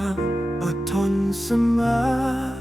าอดทนเสมอ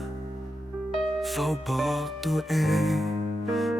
เฝ้าบอกตัวเอง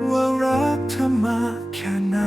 ว่ารักเธอมากแค่ไหน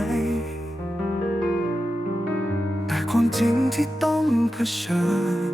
แต่ความจริงที่ต้องเผชิญ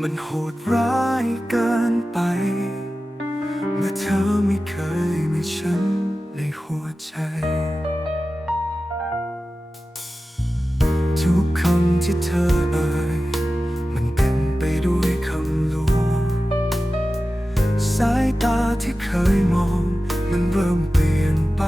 มันโหดร้ายเกินไปเมื่อเธอไม่เคยมีฉันในหัวใจทุกคำที่เธอ เคยมอง มันเริ่มเปลี่ยนไป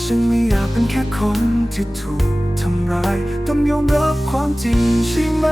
ฉันไม่อยากเป็นแค่คนที่ถูกทำร้าย ต้องยอมรับความจริงใช่ไหม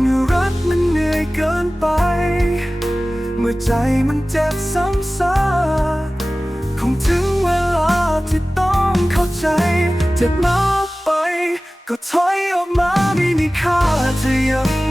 เมื่อรักมันเหนื่อยเกินไป เมื่อใจมันเจ็บซ้ำซากคงถึงเวลาที่ต้องเข้าใจ เจ็บมากไป ก็ถอยออกมาไม่มีค่าเธอยัง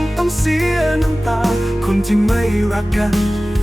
สียน้ำตา คนที่ไม่รักกัน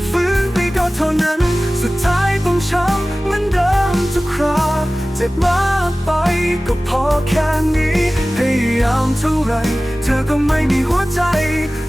ฟื้นไปก็เท่านั้น สุดท้ายต้องช้ำเหมือนเดิมทุกคราเจ็บมากไปก็พอแค่นี้พยายามเท่าไร เธอก็ไม่มีหัวใจ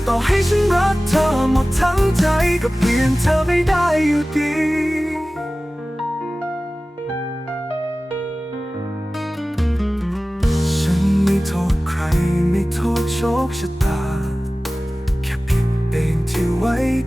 ต่อให้ฉันรักเธอหมดทั้งใจ ก็เปลี่ยนเธอไม่ได้อยู่ดีฉันไม่โทษใครไม่โทษโชคชะตา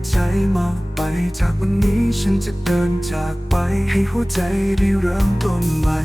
ใจมากไปจากวันนี้ฉันจะเดินจากไปให้หัวใจได้เริ่มต้นใหม่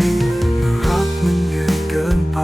รักมันเหนื่อยเกินไป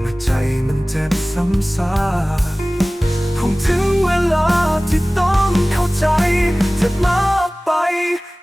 เมื่อใจมันเจ็บซ้ำซากคงถึงเวลาที่ต้องเข้าใจจ็บมากไป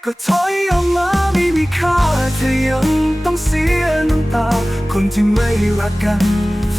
ก็ถอยออกมาไม่มีค่าเธอยังต้องเสียน้ำตา คนที่ไม่รักกัน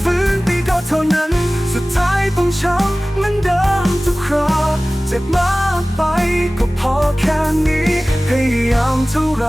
ฟื้นไปก็เท่านั้น สุดท้ายต้องช้ำ จ็บมากไปก็พอแค่นี้พยายามเท่าไร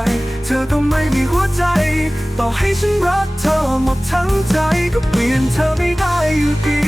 เธอก็ไม่มีหัวใจ ต่อให้ฉันรักเธอหมดทั้งใจก็เปลี่ยนเธอไม่ได้อยู่ดี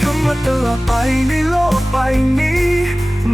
คำว่าตลอดไปในโลกใบนี้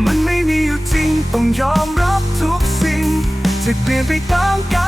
มันไม่มีอยู่จริงต้องยอมรับทุกสิ่งจะเปลี่ยนไปตามกาลเวลา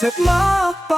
เจ็บมากไป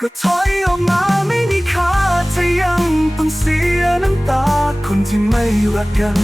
ก็ถอยออกมาไม่มีค่าเธอยังต้องเสียน้ำตา คนที่ไม่รักกัน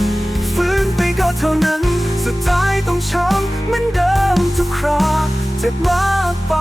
ฟื้นไปก็เท่านั้น สุดท้ายต้องช้ำเหมือนเดิมทุกคราเจ็บมากไป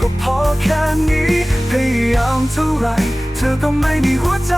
ก็พอแค่นี้ พยายามเท่าไหรเธอก็ไม่มีหัวใจ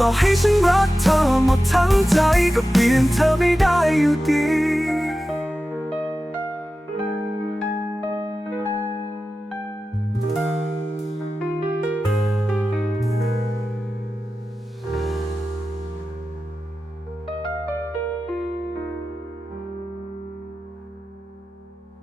ต่อให้ฉันรักเธอหมดทั้งใจ ก็เปลี่ยนเธอไม่ได้อยู่ดี Música